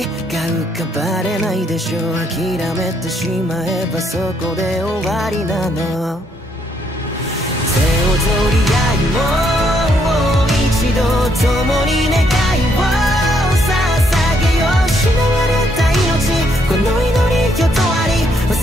違うかバレないでしょ諦めてしまえばそこで終わりなの。手を取り合いもう一度共に願いを捧げよう。失われた命この祈りよとり忘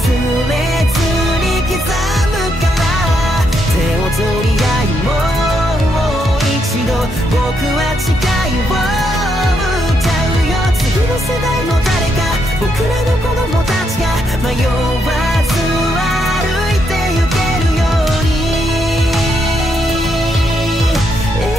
れずに刻むから手を取り合いもう一度僕は誓いを。世代の誰か僕らの子供たちが迷わず歩いてゆけるように、えー、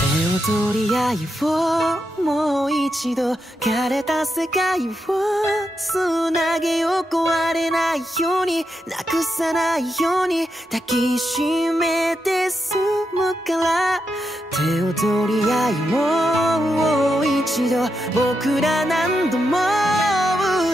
手を取り合いをもう一度枯れた世界を繋げよう壊れないようになくさないように抱きしめて済むから手を取り合いもう一度僕ら何度も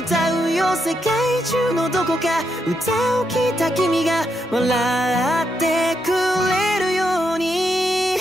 歌うよ世界中のどこか歌を聴いた君が笑ってくれるように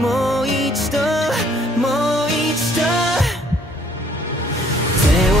もう一度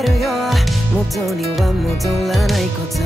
るよ元には戻らないこと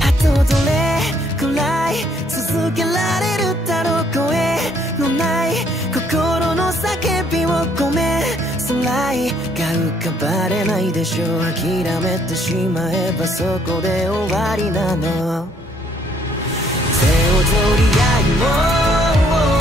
あとどれくらい続けられるだろう声のない心の叫びをごめん辛いが浮かばれないでしょう諦めてしまえばそこで終わりなの。手を取り合いも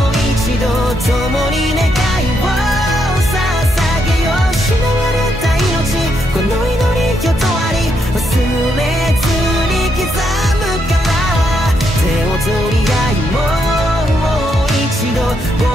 う一度共に願い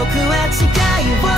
僕は誓いを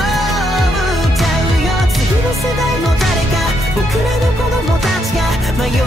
歌うよ次の世代の誰か僕らの子供たちが迷わ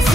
ず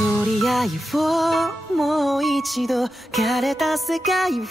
手を取り合いをもう一度枯れた世界を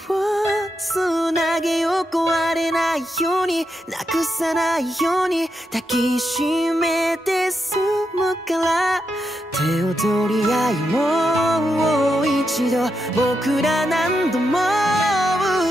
つなげよう壊れないようになくさないように抱きしめて済むから手を取り合いもう一度僕ら何度も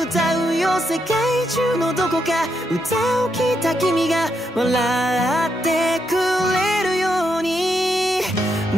歌うよ世界中のどこか歌を聴いた君が笑ってくれるように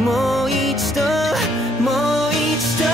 もう一度もう一度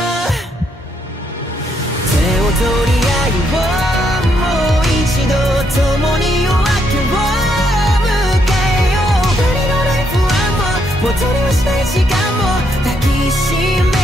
手を取り合いをもう一度共に夜明けを迎えよう。二人のライフはもう戻りはしない時間も抱きしめ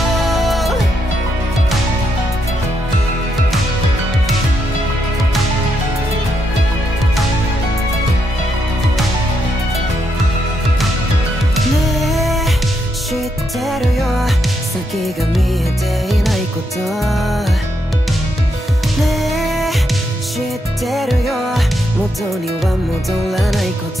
戻らないこと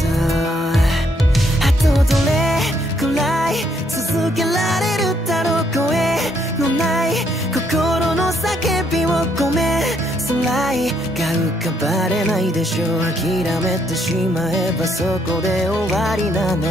あとどれくらい続けられるだろう声のない心の叫びをごめん辛いが浮かばれないでしょう諦めてしまえばそこで終わりなの手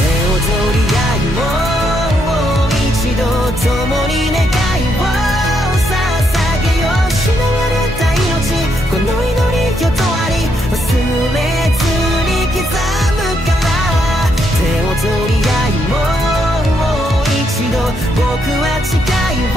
を取り合いもう一度共に願いを取り合いもう一度僕は誓いを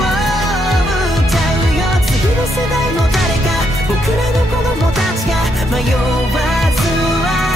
歌うよ。次の世代の誰か僕らの子供たちが迷わずは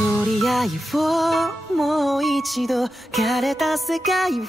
とりあえをもう一度枯れた世界を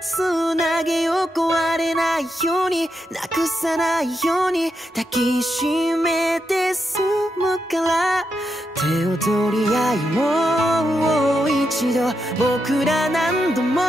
つなげよう壊れないようになくさないように抱きしめて済むから手を取り合いもう一度僕ら何度も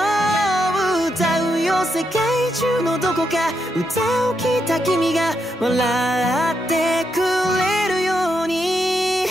歌うよ世界中のどこか歌を聴いた君が笑ってくれるように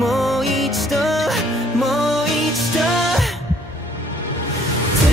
もう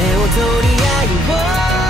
目を取り合いを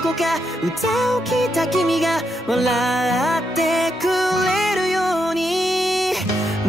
こか歌を聴いた君が笑ってくれるように。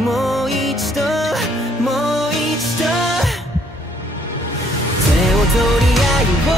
もう一度もう一度。手を取り合いを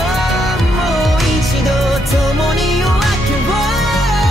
もう一度共に夜明けを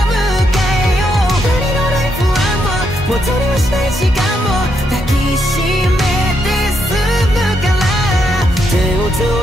迎えよう。二人のライフはもう戻りはしない時間も抱きしめてすむから。手を取り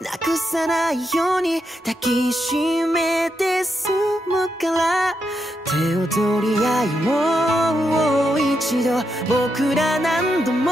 なくさないように抱きしめて済むから手を取り合いもう一度僕ら何度も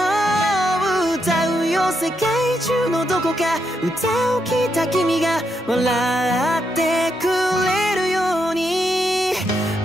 歌うよ世界中のどこか歌を聴いた君が笑ってくれるように。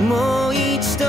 もう一度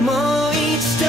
もう一度。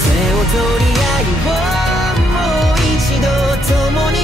手を取り合いをもう一度共に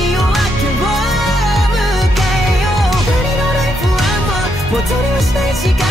りはしない時間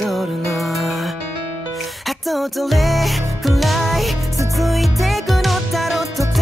戻るの。あとどれくらい続いてくのだろうとて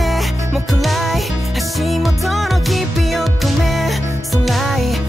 も暗い足元の日々をごめん。そい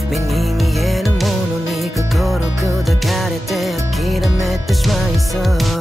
目に見えるものに心砕かれて諦めてしまいそう。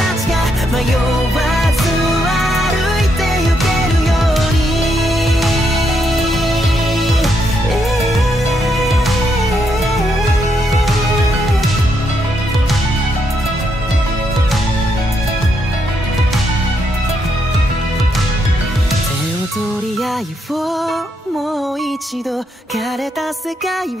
をもう一度枯れた世界を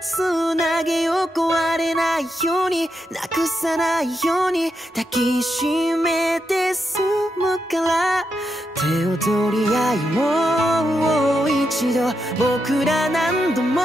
つなげよう壊れないようになくさないように抱きしめて済むから手を取り合いもう一度僕ら何度も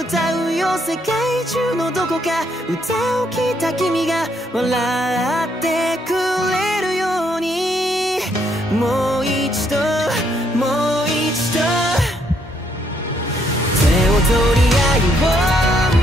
歌うよ世界中のどこか歌を聴いた君が笑ってくれるように。もうを取り合いを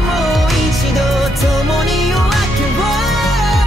もう一度共に夜明けを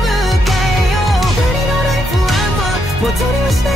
迎えよう。二人のライフはもうはしない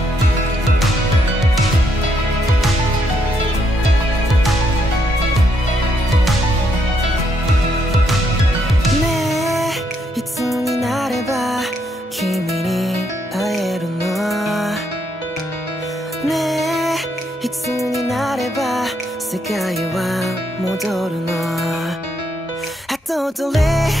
delay.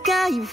世界を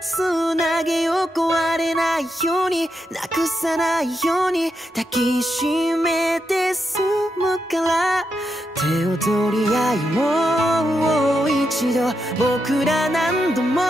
つなげよう壊れないようになくさないように抱きしめて済むから手を取り合いもう一度僕ら何度も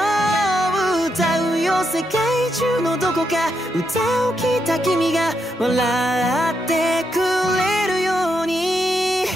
歌うよ世界中のどこか歌を聴いた君が笑ってくれるように。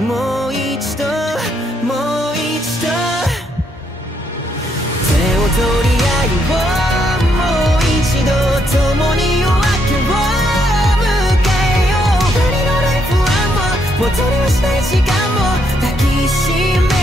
もう一度。を取り合いをもう一度共に夜明けを迎えよう。二人のライフはもう戻りはしない時間も抱きしめ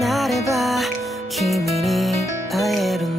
なれば君に会えるの。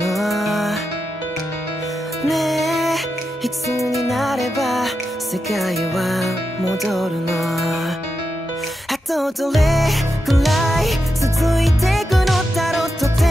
ねえいつになれば世界は戻るの。あとどれくらい続いてくのだろうとて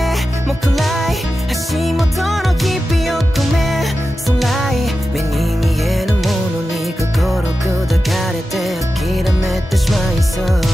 も暗い足元の日々をごめん。辛い目に見えぬものに心砕かれて諦めてしまいそう。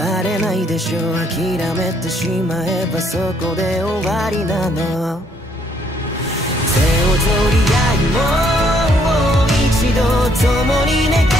バレないでしょう。諦めてしまえばそこで終わりなの。手を取り合いもう一度共に願い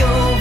が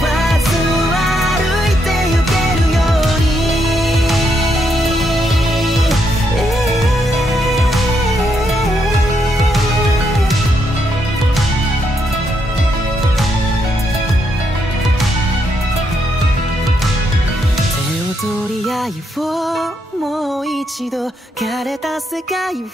一度枯れた世界を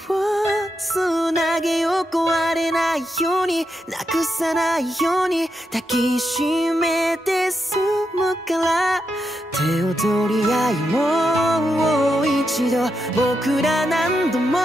つなげよう壊れないようになくさないように抱きしめて済むから手を取り合いもう一度僕ら何度も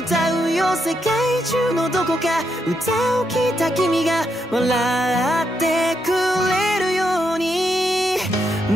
歌うよ世界中のどこか歌を聴いた君が笑ってくれるように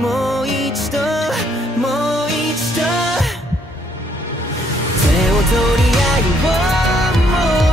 もう一度も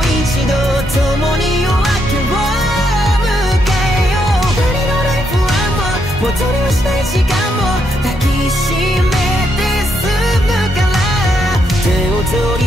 う一度共に夜明けを迎えよう」「二人のライフはもう戻りをしたい時間を抱き締めてすぐから。手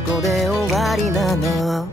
こで終わりなの？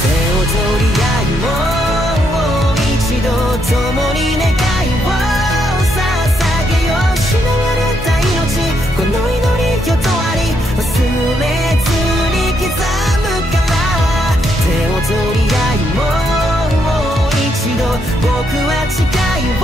手を取り合いもう一度共に願いを捧げよう失われた命この祈りよとり忘れずに刻むから手を取り合いもう一度僕は誓いを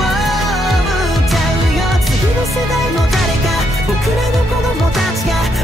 歌うよ次の世代の誰か僕らの子供たち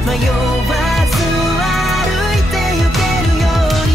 迷わず歩いてゆけるように、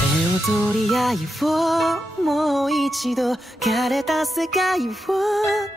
手を取り合いをもう一度枯れた世界を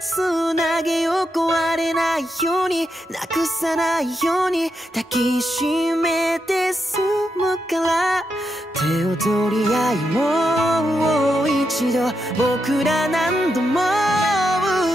つなげよう壊れないようになくさないように抱きしめて済むから手を取り合いもう一度僕ら何度も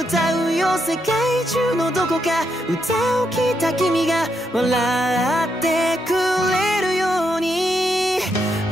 歌うよ世界中のどこか歌を聴いた君が笑ってくれるように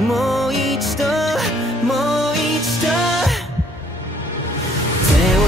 もう一度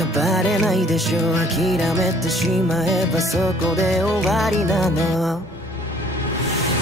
かばれないでしょう。諦めてしまえばそこで終わりなの。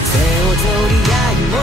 手を取り合いも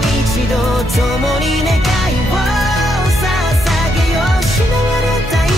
う一度共に願いを捧げよう。失われた命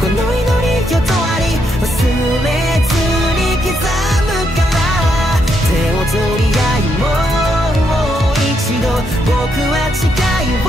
この祈りよとあり忘れずに刻むから手を取り合いもう一度僕は誓いを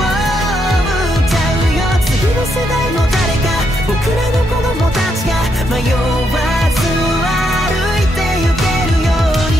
歌うよ。次の世代の誰僕らの子供たちが迷わず歩いてゆけるように。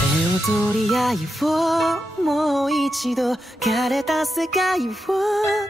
手を取り合いをもう一度。枯れた世界を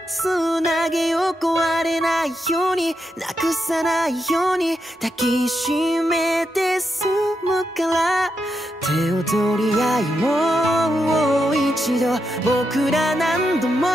つなげよう壊れないようになくさないように抱きしめて済むから手を取り合いもう一度僕ら何度も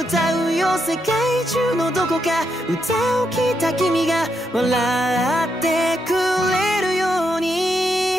歌うよ世界中のどこか歌を聴いた君が笑ってくれるように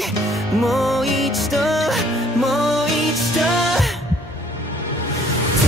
もう一度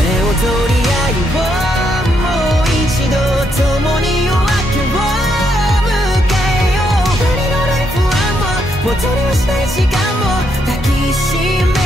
を取り合いをもう一度共に夜明けを迎えよう。二人のライフはもう戻りはしない時間も抱きしめ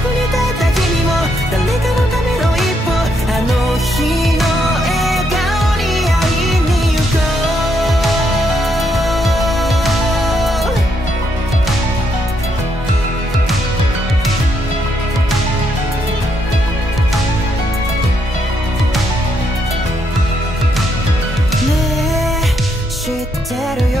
てるよ。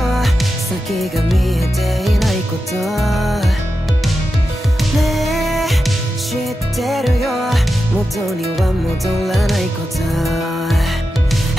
先が見えていないこと。ねえ知ってるよ。元には戻らないこと。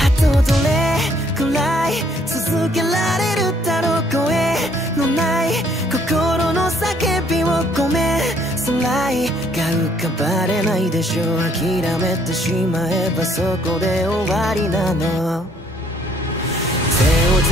あとどれくらい続けられるだろう声のない心の叫びをごめん。辛いが浮かばれないでしょう。諦めてしまえばそこで終わりなの。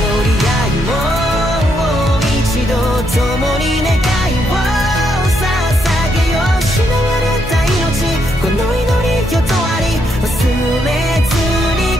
手を取り合いもう一度共に願いを捧げよ。失われた命この祈りよとあり忘れずに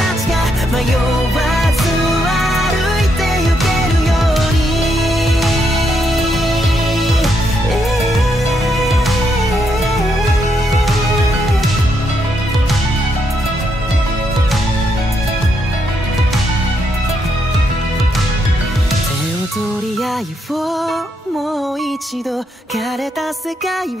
取りフォーもう一度枯れた世界を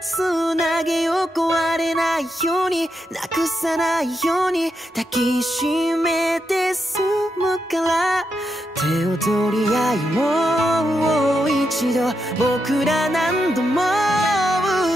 つなげよう壊れないように。なくさないように抱きしめて済むから手を取り合いもう一度僕ら何度も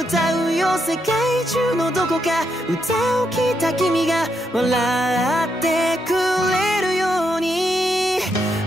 歌うよ世界中のどこか歌を聴いた君が笑ってくれるように。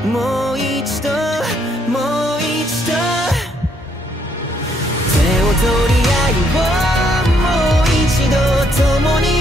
もう手を取り合いをもう一度共に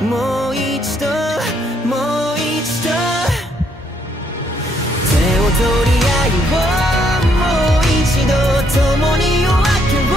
もう一度もう一度。手を取り合いをもう一度共に夜明けを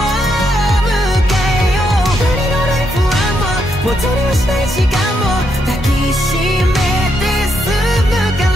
迎えよう。二人のない不安も戻りはしない時間も抱きしめてすむから。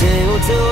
手を取り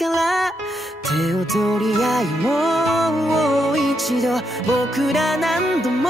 から手を取り合いもう一度僕ら何度も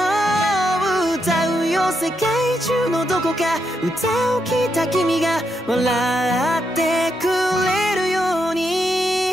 歌うよ世界中のどこか歌を聴いた君が笑ってくれるように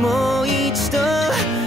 もう一度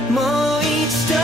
もう一度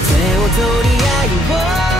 手を取り合いを。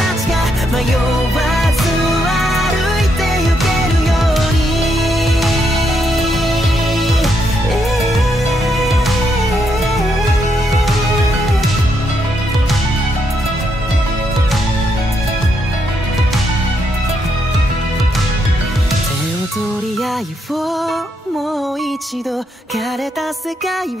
界をもう一度枯れた世界を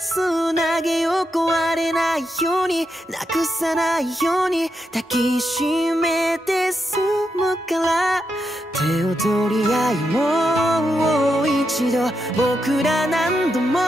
つなげよう壊れないようになくさないように抱きしめて済むから手を取り合いもう一度僕ら何度も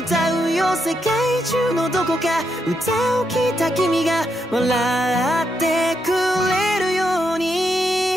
歌うよ世界中のどこか歌を聴いた君が笑ってくれるように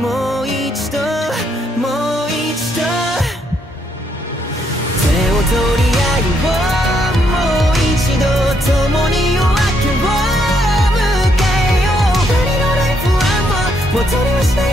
もうを取り合いをもう一度共に夜明けを迎えよう。二人のライフはもうはしない。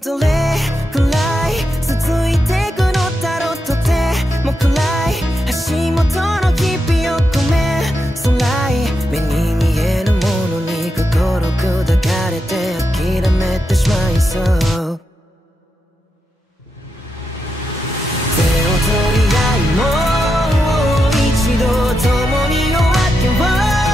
to live.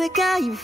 世界を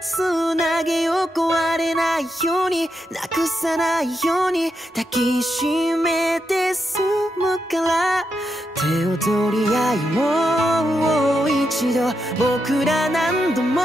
つなげよう壊れないようになくさないように抱きしめて済むから手を取り合いもう一度僕ら何度も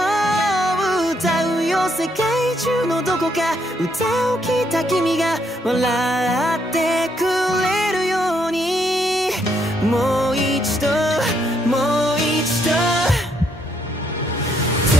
歌うよ世界中のどこか歌を聴いた君が笑ってくれるように。もう一度。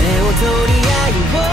を取り合いも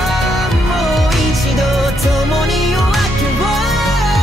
う一度共に夜明けを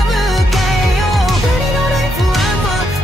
迎えよう。二人のライフは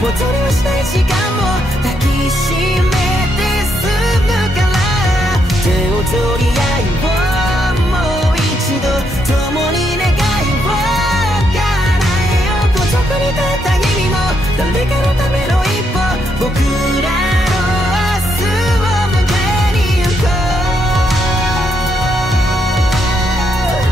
もう戻りはしない時間も抱きしめ